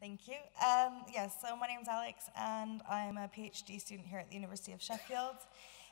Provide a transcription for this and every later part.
Thank you. Um, yes, so my name's Alex, and I'm a PhD student here at the University of Sheffield.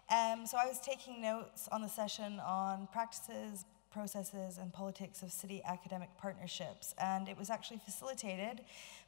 Um, so I was taking notes on the session on practices, processes, and politics of city academic partnerships, and it was actually facilitated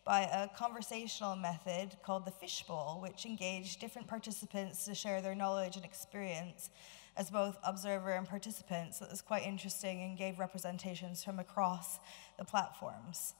by a conversational method called the fishbowl, which engaged different participants to share their knowledge and experience as both observer and participants. So it was quite interesting and gave representations from across the platforms.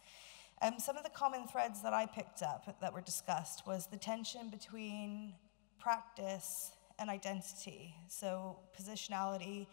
Um, some of the common threads that I picked up that were discussed was the tension between practice and identity. So positionality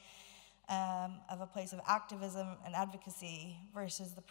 um, of a place of activism and advocacy versus the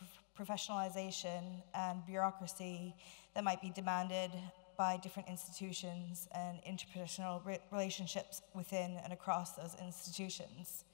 professionalization and bureaucracy that might be demanded by different institutions and interpersonal re relationships within and across those institutions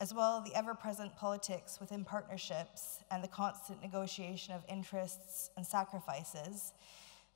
as well the ever-present politics within partnerships and the constant negotiation of interests and sacrifices,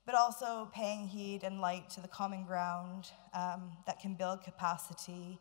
but also paying heed and light to the common ground um, that can build capacity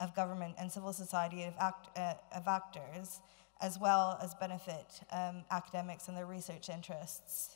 of government and civil society of, act, uh, of actors, as well as benefit um, academics and their research interests.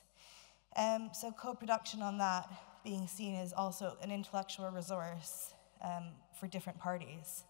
Um, so co-production on that being seen as also an intellectual resource um, for different parties.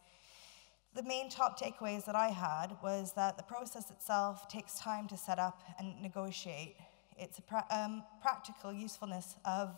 The main top takeaways that I had was that the process itself takes time to set up and negotiate. It's a pra um, practical usefulness of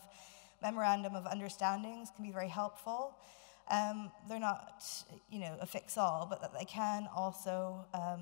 memorandum of understandings can be very helpful. Um, they're not, you know, a fix-all, but that they can also um,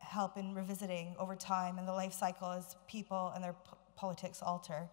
help in revisiting over time and the life cycle as people and their politics alter.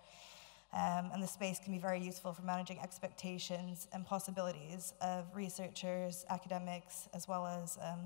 Um, and the space can be very useful for managing expectations and possibilities of researchers, academics, as well as um,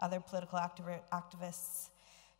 other political activ activists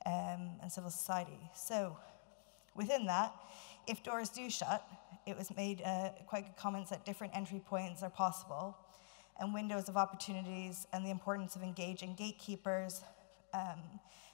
um, and civil society. So within that, if doors do shut, it was made uh, quite good comments that different entry points are possible and windows of opportunities and the importance of engaging gatekeepers um,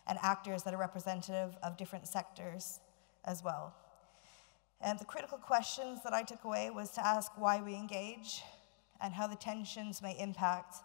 and actors that are representative of different sectors as well. And the critical questions that I took away was to ask why we engage and how the tensions may impact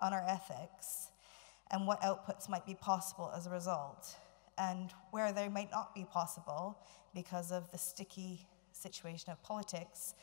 on our ethics and what outputs might be possible as a result and where they might not be possible because of the sticky situation of politics,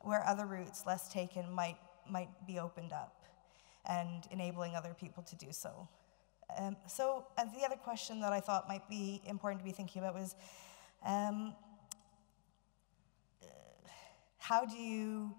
where other routes less taken might, might be opened up and enabling other people to do so. Um, so uh, the other question that I thought might be important to be thinking about was, um, how do you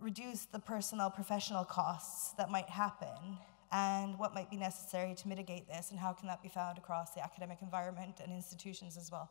reduce the personal professional costs that might happen and what might be necessary to mitigate this and how can that be found across the academic environment and institutions as well?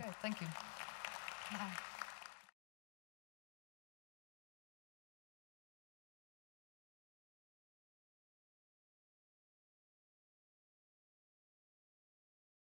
Okay, thank you.